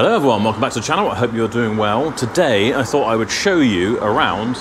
Hello everyone, welcome back to the channel. I hope you're doing well. Today I thought I would show you around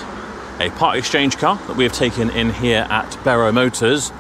a part exchange car that we have taken in here at Berrow Motors.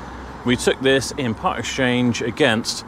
We took this in part exchange against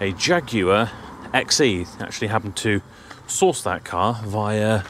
a Jaguar XE. Actually happened to source that car via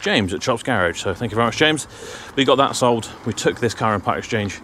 James at Chops Garage. So thank you very much, James. We got that sold. We took this car in part exchange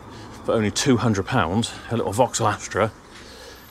for only £200, a little Vauxhall Astra.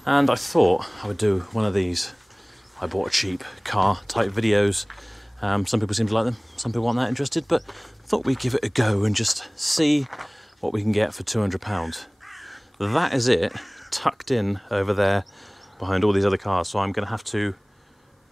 And I thought I would do one of these I bought a cheap car type videos. Um, some people seem to like them, some people aren't that interested, but thought we'd give it a go and just see what we can get for £200. That is it, tucked in over there behind all these other cars. So I'm going to have to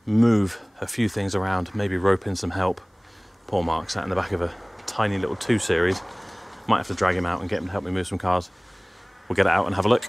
move a few things around, maybe rope in some help. Poor Mark sat in the back of a tiny little 2 Series. Might have to drag him out and get him to help me move some cars. We'll get it out and have a look.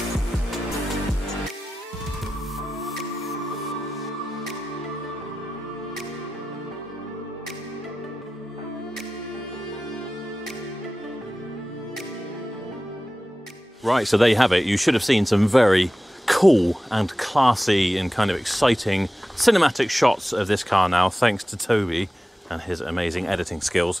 Right, so there you have it. You should have seen some very cool and classy and kind of exciting cinematic shots of this car now, thanks to Toby and his amazing editing skills.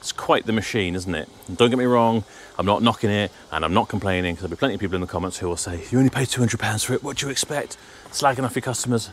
It's quite the machine, isn't it? And don't get me wrong, I'm not knocking it and I'm not complaining because there'll be plenty of people in the comments who will say, You only paid £200 for it, what do you expect? Slagging off your customers.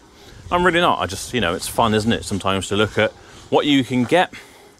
I'm really not. I just, you know, it's fun, isn't it, sometimes to look at what you can get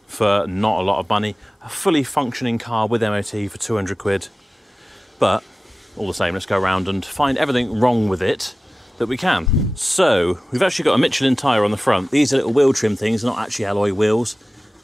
for not a lot of money. A fully functioning car with MOT for 200 quid but all the same, let's go around and find everything wrong with it that we can. So we've actually got a Michelin tyre on the front. These are little wheel trim things, not actually alloy wheels,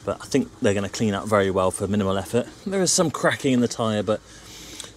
but I think they're going to clean up very well for minimal effort. There is some cracking in the tyre, but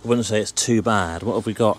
I wouldn't say it's too bad. What have we got?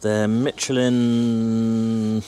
They're Michelin.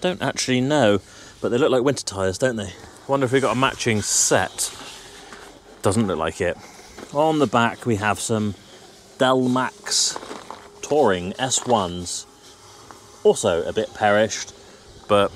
Don't actually know, but they look like winter tyres, don't they? Wonder if we've got a matching set. Doesn't look like it. On the back, we have some Delmax Touring S1s. Also a bit perished, but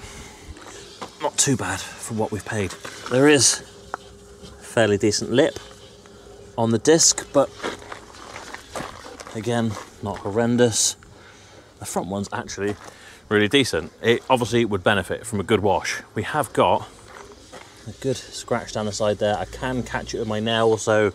not too bad for what we've paid. There is a fairly decent lip on the disc, but again, not horrendous. The front one's actually really decent. It obviously would benefit from a good wash. We have got a good scratch down the side there. I can catch it with my nail, so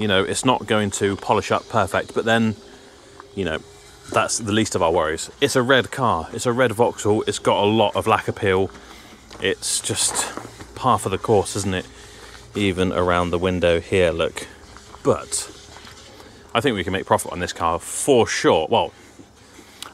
you know, it's not going to polish up perfect, but then, you know, that's the least of our worries. It's a red car, it's a red Vauxhall, it's got a lot of lacquer peel. It's just par for the course, isn't it? Even around the window here, look. But I think we can make profit on this car for sure. Well,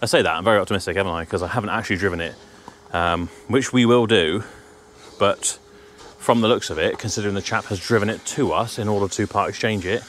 I say that, I'm very optimistic, haven't I? Because I haven't actually driven it, um, which we will do, but from the looks of it, considering the chap has driven it to us in order to part exchange it,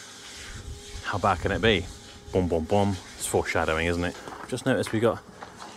how bad can it be? Boom, boom, boom. It's foreshadowing, isn't it? Just noticed we got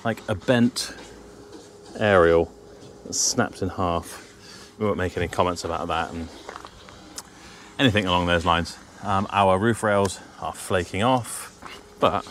like a bent aerial that snapped in half. We won't make any comments about that and anything along those lines. Um, our roof rails are flaking off, but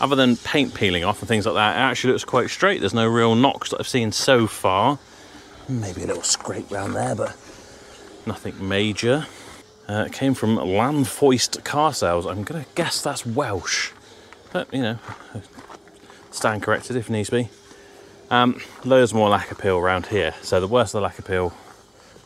other than paint peeling off and things like that, it actually looks quite straight. There's no real knocks that I've seen so far. Maybe a little scrape around there, but nothing major. Uh, it came from Llanfoist Car Sales. I'm going to guess that's Welsh, but you know, stand corrected if needs be. Um, loads more lacquer peel around here. So the worst of the lacquer peel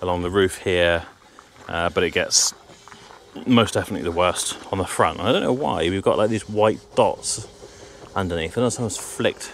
along the roof here, uh, but it gets most definitely the worst on the front. I don't know why we've got like these white dots underneath. I know someone's flicked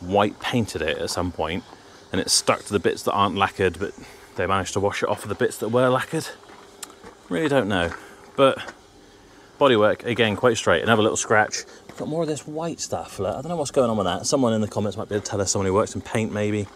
white painted it at some point, and it's stuck to the bits that aren't lacquered, but they managed to wash it off of the bits that were lacquered. Really don't know. But bodywork, again, quite straight. Another little scratch. We've got more of this white stuff. I don't know what's going on with that. Someone in the comments might be able to tell us, someone who works in paint maybe,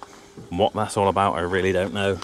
what that's all about. I really don't know.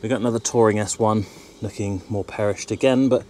We've got another Touring S1 looking more perished again, but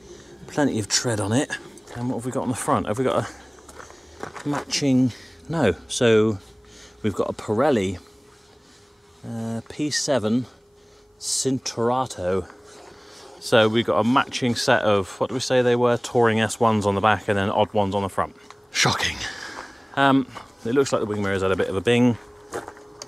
plenty of tread on it. And what have we got on the front? Have we got a matching? No. So we've got a Pirelli uh, P7 Cinturato So we've got a matching set of, what do we say they were? Touring S1s on the back and then odd ones on the front. Shocking. Um, it looks like the wing mirrors had a bit of a bing,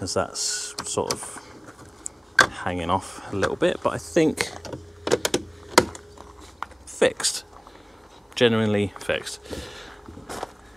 as that's sort of hanging off a little bit, but I think fixed. Genuinely fixed.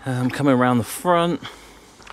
Um, coming around the front,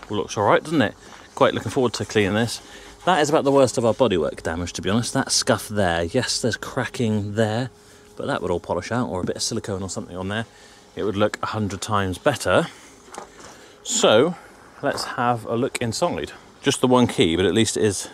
looks all right, doesn't it? Quite looking forward to cleaning this. That is about the worst of our bodywork damage, to be honest. That scuff there, yes, there's cracking there, but that would all polish out, or a bit of silicone or something on there. It would look a hundred times better. So, let's have a look inside. Just the one key, but at least it is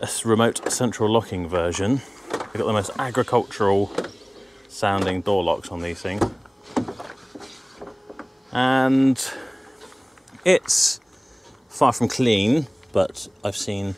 a remote central locking version. They've got the most agricultural sounding door locks on these things. And it's far from clean, but I've seen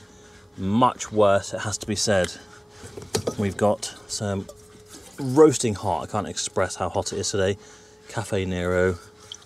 much worse, it has to be said. We've got some roasting hot, I can't express how hot it is today. Caffè Nero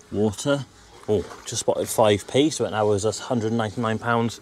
water. Oh, just spotted 5p, so it now owes us £199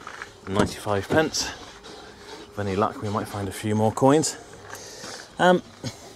95 pence. With any luck, we might find a few more coins. Um,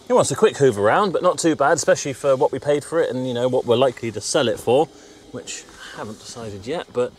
it wants a quick hoover around, but not too bad, especially for what we paid for it and you know what we're likely to sell it for, which I haven't decided yet, but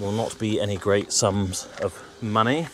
will not be any great sums of money.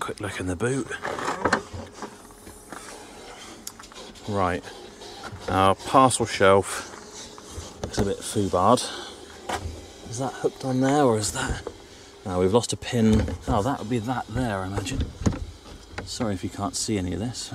Quick look in the boot. Right, our parcel shelf looks a bit foobarred. Is that hooked on there or is that? Now we've lost a pin. Oh, that would be that there, I imagine. Sorry if you can't see any of this.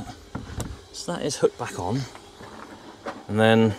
So that is hooked back on. And then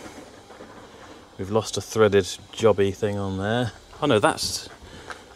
we've lost a threaded jobby thing on there. Oh no, that's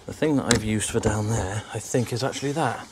the thing that I've used for down there, I think is actually that.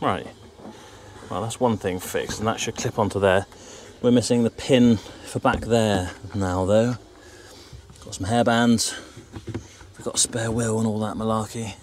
Right. Well, that's one thing fixed, and that should clip onto there. We're missing the pin for back there now, though. Got some hairbands. We've got a spare wheel and all that malarkey.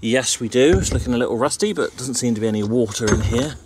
Yes, we do. It's looking a little rusty, but doesn't seem to be any water in here.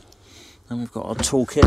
And we've got our toolkit.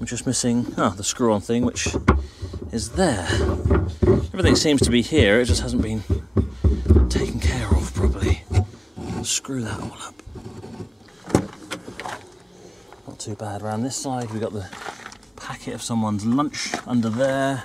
We're just missing oh, the screw-on thing, which is there. Everything seems to be here, it just hasn't been taken care of properly. Screw that all up. Not too bad around this side. We've got the packet of someone's lunch under there.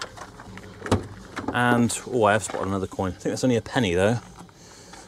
And, oh, I have spotted another coin. I think that's only a penny though.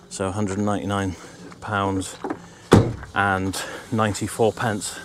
So 199 pounds and 94 pence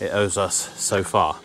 it owes us so far.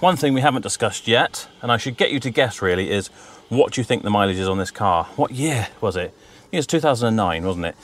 One thing we haven't discussed yet, and I should get you to guess really, is what do you think the mileage is on this car? What year was it? I think it's 2009, wasn't it?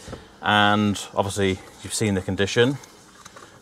And obviously, you've seen the condition,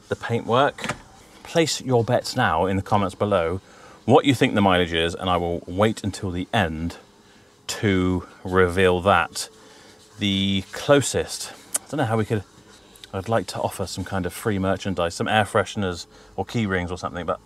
the paintwork. Place your bets now in the comments below what you think the mileage is, and I will wait until the end to reveal that. The closest, I don't know how we could, I'd like to offer some kind of free merchandise, some air fresheners or key rings or something, but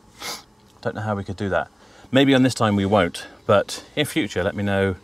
don't know how we could do that. Maybe on this time we won't, but in future, let me know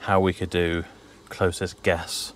how we could do closest guess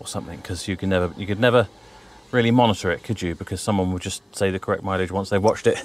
or something, because you can never, you could never really monitor it, could you? Because someone would just say the correct mileage once they've watched it,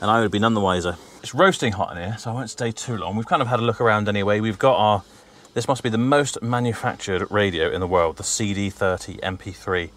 and I would be none the wiser. It's roasting hot in here, so I won't stay too long. We've kind of had a look around anyway. We've got our, this must be the most manufactured radio in the world, the CD30 MP3.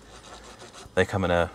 They come in a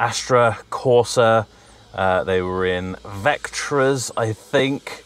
Astra, Corsa, uh, they were in Vectras, I think.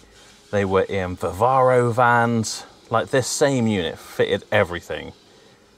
They were in Vivaro vans. Like this same unit fitted everything.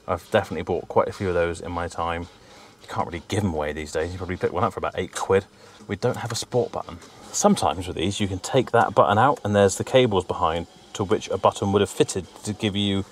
I've definitely bought quite a few of those in my time. You can't really give them away these days. You probably pick one up for about eight quid. We don't have a sport button. Sometimes with these, you can take that button out and there's the cables behind to which a button would have fitted to give you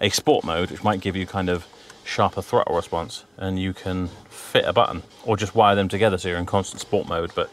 a sport mode, which might give you kind of sharper throttle response and you can fit a button or just wire them together so you're in constant sport mode but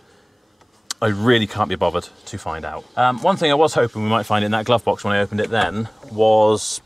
I really can't be bothered to find out. Um, one thing I was hoping we might find in that glove box when I opened it then was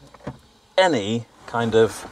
any kind of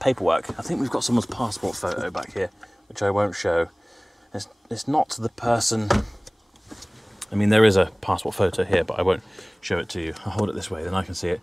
paperwork. I think we've got someone's passport photo back here, which I won't show. It's, it's not the person, I mean there is a passport photo here, but I won't show it to you. I'll hold it this way, then I can see it.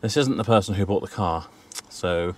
This isn't the person who bought the car, so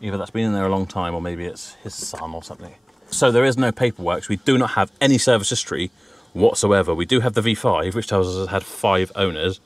Either that's been in there a long time or maybe it's his son or something. So there is no paperwork. So we do not have any service history whatsoever. We do have the V5, which tells us it had five owners.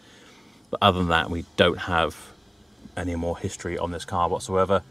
But other than that, we don't have any more history on this car whatsoever.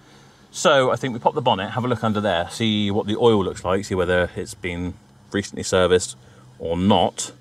So I think we pop the bonnet, have a look under there, see what the oil looks like, see whether it's been recently serviced or not.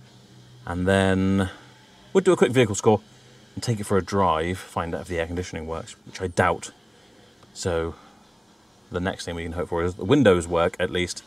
And then we'll do a quick vehicle score and take it for a drive, find out if the air conditioning works, which I doubt. So the next thing we can hope for is the windows work at least,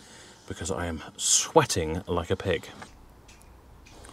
because I am sweating like a pig.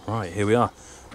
Right, here we are.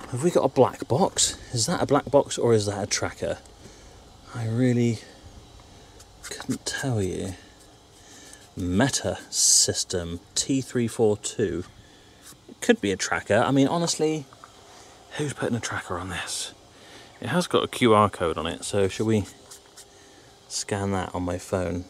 Have we got a black box? Is that a black box or is that a tracker? I really couldn't tell you. Meta system T342. It could be a tracker. I mean, honestly, who's putting a tracker on this? It has got a QR code on it, so should we scan that on my phone?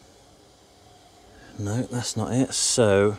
No, that's not it. So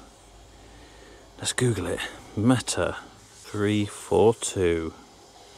let's Google it. Meta 342.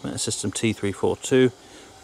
Meta System T342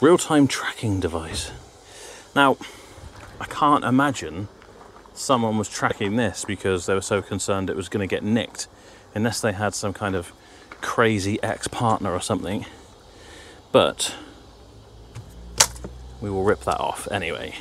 real time tracking device. Now, I can't imagine someone was tracking this because they were so concerned it was going to get nicked, unless they had some kind of crazy ex partner or something. But we will rip that off anyway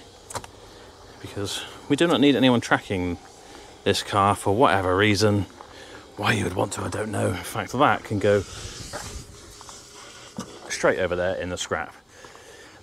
because we do not need anyone tracking this car for whatever reason. Why you would want to, I don't know. In fact, that can go straight over there in the scrap.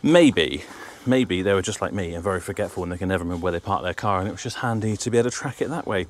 Maybe, maybe they were just like me and very forgetful and they can never remember where they parked their car and it was just handy to be able to track it that way.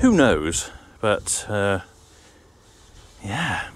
Who knows? But uh, yeah,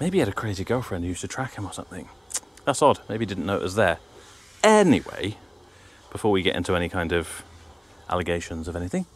maybe he had a crazy girlfriend who used to track him or something. That's odd. Maybe he didn't know it was there. Anyway, before we get into any kind of allegations of anything,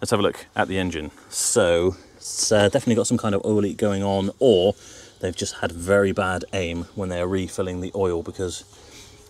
let's have a look at the engine. So it's uh, definitely got some kind of oil leak going on, or they've just had very bad aim when they are refilling the oil because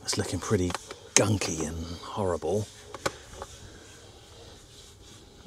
it's looking pretty gunky and horrible.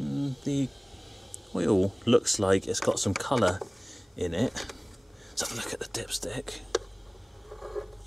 Mm, the oil looks like it's got some colour in it. Let's have a look at the dipstick.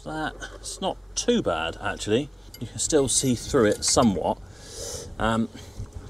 That it's not too bad actually. You can still see through it somewhat. Um,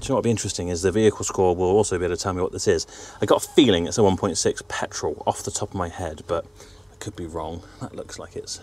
do you know what would be interesting is the vehicle score will also be able to tell me what this is. I got a feeling it's a 1.6 petrol off the top of my head, but I could be wrong. That looks like it's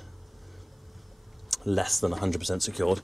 less than 100% secured.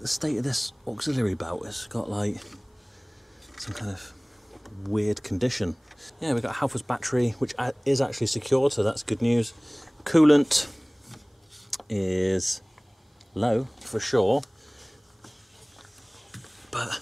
The state of this auxiliary belt has got like some kind of weird condition. Yeah, we've got Halfords battery, which is actually secured, so that's good news. Coolant is low for sure. But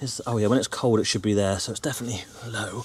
is oh yeah, when it's cold it should be there, so it's definitely low.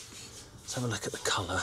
Let's have a look at the colour.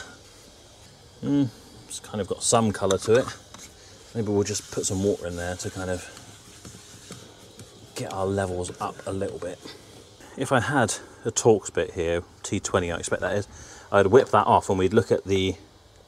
Mm, it's kind of got some colour to it. Maybe we'll just put some water in there to kind of get our levels up a little bit. If I had a Torx bit here, T20 I expect that is, I'd whip that off and we'd look at the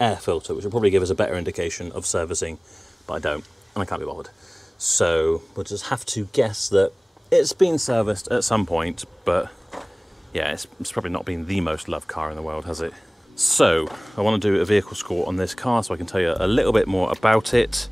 air filter, which will probably give us a better indication of servicing, but I don't, and I can't be bothered. So we'll just have to guess that it's been serviced at some point, but yeah, it's, it's probably not been the most loved car in the world, has it? So I want to do a vehicle score on this car so I can tell you a little bit more about it.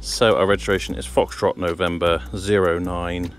So our registration is Foxtrot November 09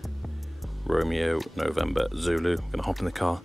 Romeo November Zulu. I'm to hop in the car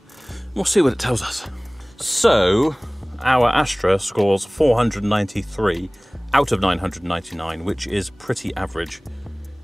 we'll see what it tells us. So our Astra scores 493 out of 999, which is pretty average.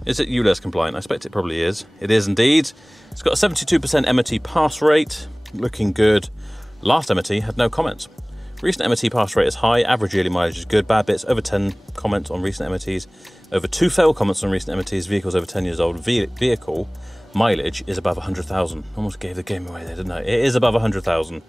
Is it ULEZ compliant? I expect it probably is. It is indeed. It's got a 72% MOT pass rate, looking good. Last MOT had no comments. Recent MOT pass rate is high, average yearly mileage is good, bad bits over 10 comments on recent MOTs, over two failed comments on recent MOTs, vehicles over 10 years old, vehicle mileage is above 100,000. Almost gave the game away there, didn't I? It is above 100,000.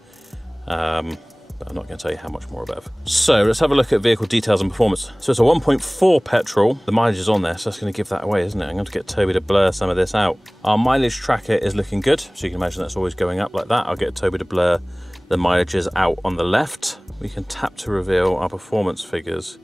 Um, but I'm not going to tell you how much more above. So let's have a look at vehicle details and performance. So it's a 1.4 petrol. The mileage is on there, so that's going to give that away, isn't it? I'm going to get Toby to blur some of this out. Our mileage tracker is looking good, so you can imagine that's always going up like that. I'll get Toby to blur the mileages out on the left. We can tap to reveal our performance figures.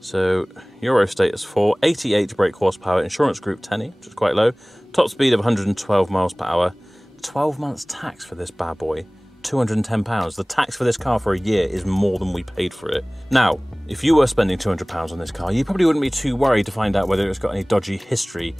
So Euro status 4, 88 brake horsepower, insurance group 10, which is quite low. Top speed of 112 miles per hour. 12 months tax for this bad boy. £210. The tax for this car for a year is more than we paid for it. Now, if you were spending £200 on this car, you probably wouldn't be too worried to find out whether it's got any dodgy history.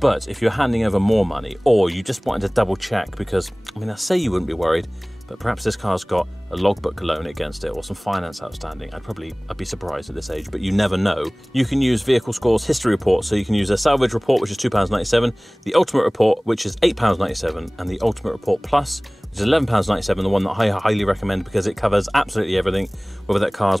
But if you're handing over more money, or you just wanted to double check, because, I mean, I say you wouldn't be worried, But perhaps this car's got a logbook loan against it or some finance outstanding. I'd probably I'd be surprised at this age, but you never know. You can use Vehicle Score's history report, so you can use a salvage report, which is £2.97, the ultimate report, which is £8.97, and the ultimate report plus, which is £11.97, the one that I highly recommend because it covers absolutely everything, whether that car's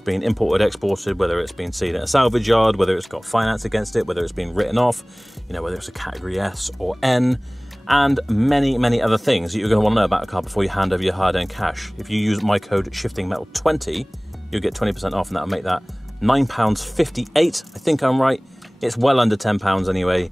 been imported, exported, whether it's been seen at a salvage yard, whether it's got finance against it, whether it's been written off, you know, whether it's a category S or N and many, many other things that you're going to want to know about a car before you hand over your hard-earned cash. If you use my code SHIFTINGMetal20, you'll get 20% off, and that'll make that £9.58. I think I'm right. It's well under £10 anyway.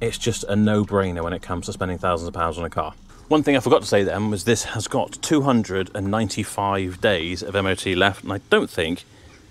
It's just a no-brainer when it comes to spending thousands of pounds on a car. One thing I forgot to say then was this has got 295 days of MOT left, and I don't think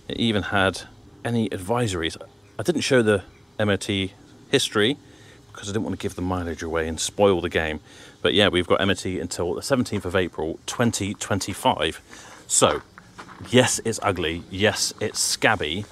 it even had any advisories. I didn't show the MOT history because I didn't want to give the mileage away and spoil the game. But yeah, we've got MOT until the 17th of April 2025. So, yes, it's ugly. Yes, it's scabby.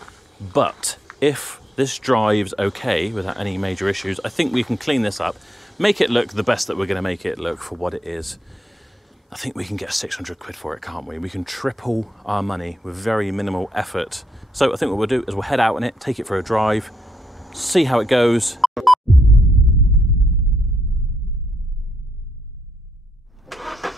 But if this drives okay without any major issues, I think we can clean this up, make it look the best that we're going to make it look for what it is. I think we can get 600 quid for it, can't we? We can triple our money with very minimal effort. So I think what we'll do is we'll head out in it, take it for a drive, see how it goes.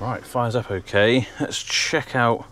Right, fires up okay. Let's check out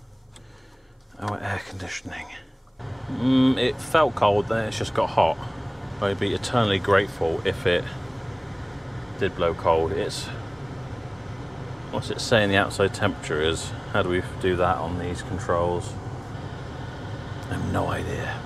our air conditioning. Mm, it felt cold, then it's just got hot. I'd be eternally grateful if it did blow cold. It's what's it saying the outside temperature is? How do we do that on these controls? I have no idea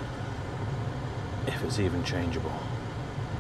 if it's even changeable.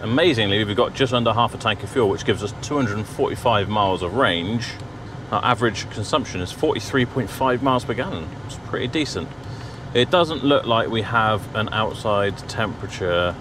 Amazingly, we've got just under half a tank of fuel, which gives us 245 miles of range our average consumption is 43.5 miles per gallon. It's pretty decent. It doesn't look like we have an outside temperature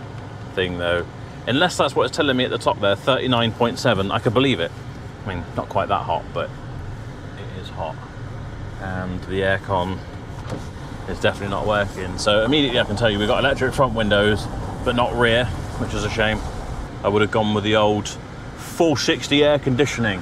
thing though. Unless that's what it's telling me at the top there, 39.7, I could believe it. I mean, not quite that hot, but it is hot. And the aircon is definitely not working. So immediately I can tell you we've got electric front windows, but not rear, which is a shame. I would have gone with the old 460 air conditioning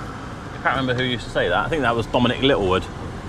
can't remember who used to say that. I think that was Dominic Littlewood.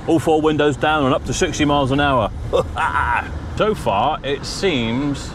All four windows down and up to 60 miles an hour. so far, it seems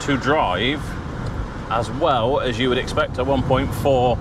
to drive as well as you would expect a 1.4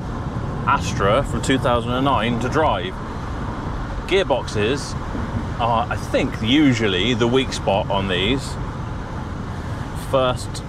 Astra from 2009 to drive. Gearboxes are, I think, usually the weak spot on these. First,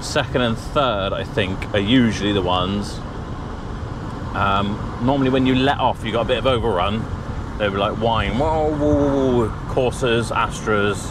second, and third, I think, are usually the ones um, normally, when you let off, you got a bit of overrun. They were like whine, whoa, whoa, whoa. Corsas, Astras,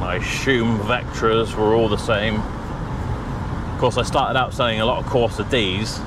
I assume Vectras were all the same. Of course, I started out selling a lot of Corsa Ds,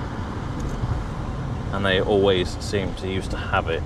and they always seem to used to have it.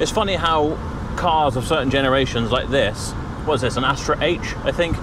It's funny how cars of certain generations like this, what is this, an Astra H, I think,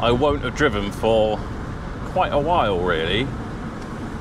I won't have driven for quite a while, really.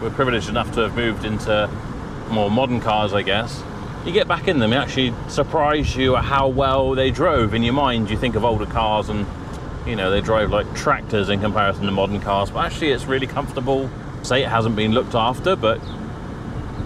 We're privileged enough to have moved into more modern cars, I guess, you get back in them, it actually surprise you at how well they drove. In your mind, you think of older cars and you know they drive like tractors in comparison to modern cars, but actually it's really comfortable. Say it hasn't been looked after, but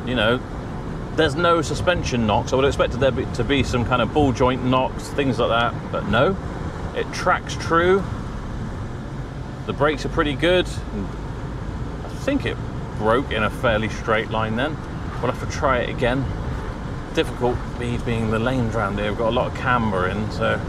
you know there's no suspension knocks. I would expect there be, to be some kind of ball joint knocks, things like that, but no. It tracks true. The brakes are pretty good. I think it broke in a fairly straight line then. We'll have to try it again. Difficult being the lanes around here. We've got a lot of camber in, so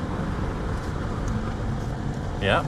yeah,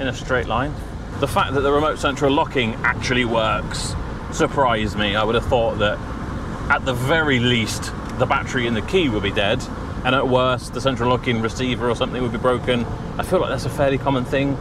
in a straight line. The fact that the remote central locking actually works surprised me. I would have thought that at the very least the battery in the key would be dead, and at worst the central locking receiver or something would be broken. I feel like that's a fairly common thing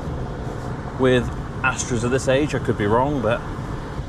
with Astras of this age. I could be wrong, but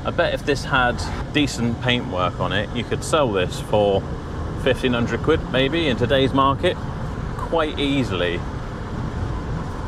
I bet if this had decent paintwork on it, you could sell this for 1500 quid maybe in today's market quite easily.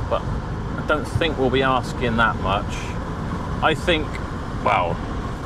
But I don't think we'll be asking that much. I think, well,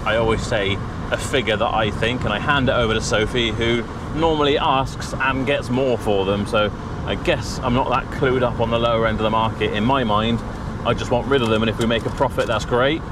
I always say a figure that I think, and I hand it over to Sophie, who normally asks and gets more for them. So I guess I'm not that clued up on the lower end of the market in my mind. I just want rid of them, and if we make a profit, that's great.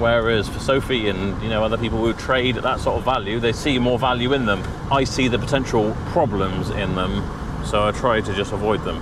Whereas for Sophie and you know other people who trade at that sort of value, they see more value in them. I see the potential problems in them, so I try to just avoid them.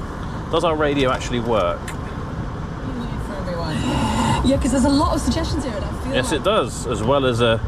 Does our radio actually work? Yeah, because there's a lot of suggestions here, and I feel Yes, like it does, as well as a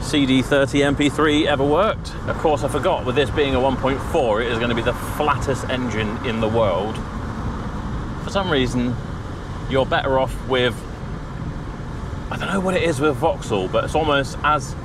CD30 MP3 ever worked. Of course, I forgot with this being a 1.4, it is going to be the flattest engine in the world. For some reason, you're better off with. I don't know what it is with Vauxhall, but it's almost as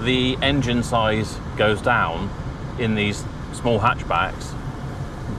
the engine size goes down in these small hatchbacks,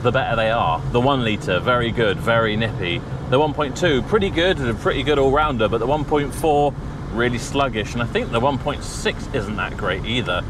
the better they are. The one litre, very good, very nippy. The 1.2, pretty good, a pretty good all rounder, but the 1.4, really sluggish. And I think the 1.6 isn't that great either.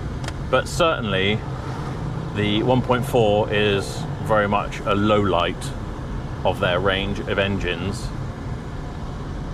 But certainly, the 1.4 is very much a low light of their range of engines.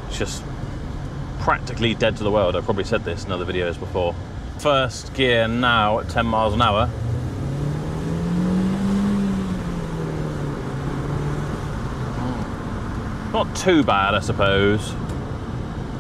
It's just practically dead to the world. I've probably said this in other videos before. First gear now at 10 miles an hour. Not too bad, I suppose.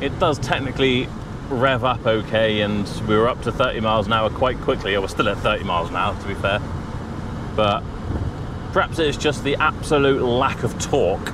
It does technically rev up okay, and we were up to 30 miles an hour quite quickly. I was still at 30 miles an hour, to be fair. But perhaps it's just the absolute lack of torque.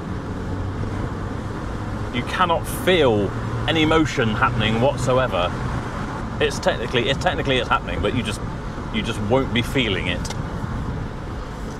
You cannot feel any motion happening whatsoever. It's technically, it's technically it's happening, but you just, you just won't be feeling it.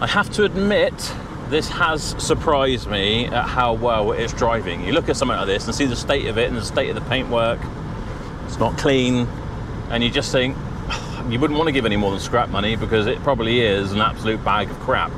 I have to admit, this has surprised me at how well it's driving. You look at something like this and see the state of it and the state of the paintwork. It's not clean, and you just think you wouldn't want to give any more than scrap money because it probably is an absolute bag of crap.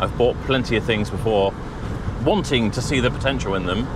I've bought plenty of things before, wanting to see the potential in them,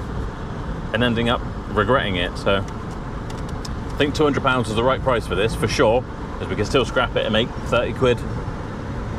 and ending up regretting it. So I think £200 is the right price for this for sure, because we can still scrap it and make 30 quid.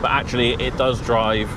But actually, it does drive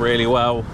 really well.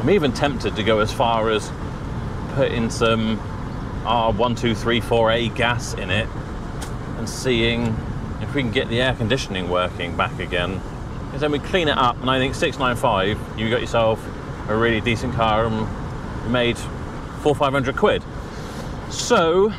I'm even tempted to go as far as putting some R1234A gas in it and seeing if we can get the air conditioning working back again. Because then we clean it up, and I think 695, you got yourself a really decent car and made four, five hundred quid. So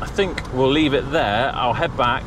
I think we'll leave it there. I'll head back.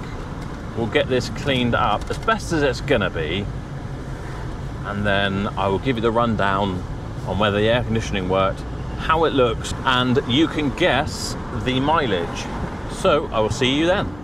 We'll get this cleaned up as best as it's gonna be and then I will give you the rundown on whether the air conditioning worked, how it looks, and you can guess the mileage. So I will see you then.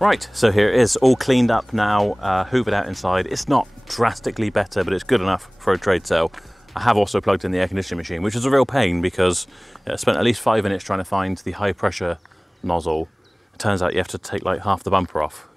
Right, so here it is, all cleaned up now, uh, hoovered out inside. It's not drastically better, but it's good enough for a trade sale. I have also plugged in the air conditioning machine, which is a real pain because I spent at least five minutes trying to find the high pressure nozzle. It turns out you have to take like half the bumper off,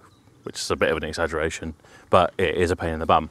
which is a bit of an exaggeration, but it is a pain in the bum.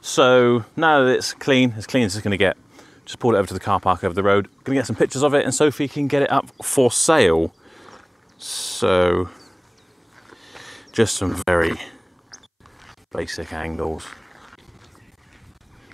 So now that it's clean, as clean as it's going to get, just pulled it over to the car park over the road. To get some pictures of it, and Sophie can get it up for sale. So, just some very basic angles.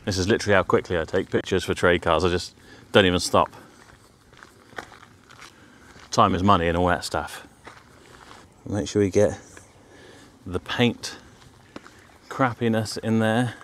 This is literally how quickly I take pictures for trade cars. I just don't even stop. Time is money and all that stuff. Make sure we get the paint crappiness in there.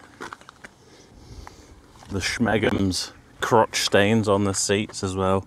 The Schmeggums crotch stains on the seats as well.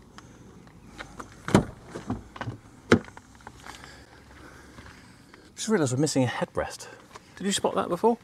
Just realised we're missing a headrest. Did you spot that before?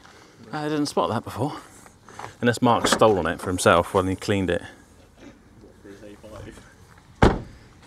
I didn't spot that before. Unless Mark stole on it for himself when he cleaned it.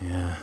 Yeah.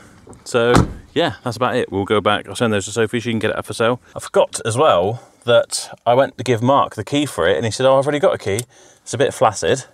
So, yeah, that's about it. We'll go back. I'll send those to Sophie. She can get it up for sale. I forgot as well that I went to give Mark the key for it and he said, Oh, I've already got a key. It's a bit flaccid,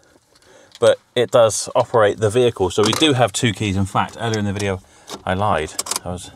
but it does operate the vehicle. So we do have two keys. In fact, earlier in the video, I lied. I was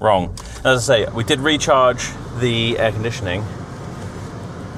wrong. As I say, we did recharge the air conditioning,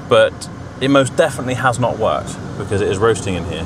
but it most definitely has not worked because it is roasting in here.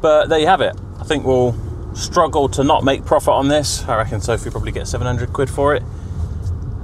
But there you have it. I think we'll struggle to not make profit on this. I reckon Sophie probably get 700 quid for it.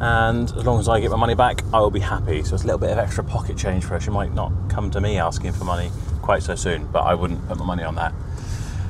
And as long as I get my money back, I will be happy. So it's a little bit of extra pocket change for her. She might not come to me asking for money quite so soon, but I wouldn't put my money on that.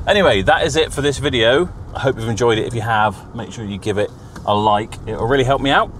Anyway, that is it for this video. I hope you've enjoyed it. If you have, make sure you give it a like. It will really help me out.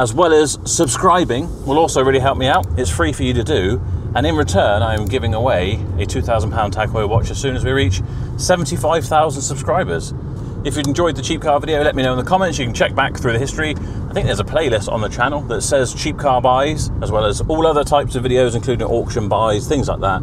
As well as subscribing will also really help me out. It's free for you to do. And in return, I am giving away a £2,000 Tag Heuer watch as soon as we reach 75,000 subscribers. If you've enjoyed the cheap car video, let me know in the comments. You can check back through the history. I think there's a playlist on the channel that says cheap car buys, as well as all other types of videos, including auction buys, things like that.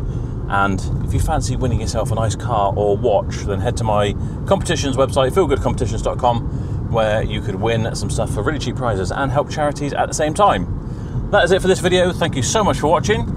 And if you fancy winning yourself a nice car or watch, then head to my competitions website, feelgoodcompetitions.com, where you could win some stuff for really cheap prizes and help charities at the same time. That is it for this video. Thank you so much for watching.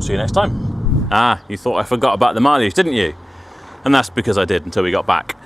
See you next time. Ah, you thought I forgot about the mileage, didn't you? And that's because I did until we got back.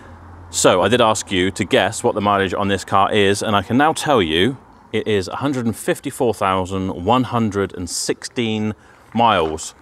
So I did ask you to guess what the mileage on this car is, and I can now tell you it is 154,116 miles.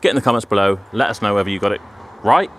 Get in the comments below, let us know whether you got it right.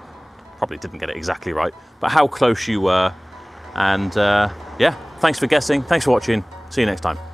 Probably didn't get it exactly right, but how close you were. And uh, yeah, thanks for guessing, thanks for watching, see you next time.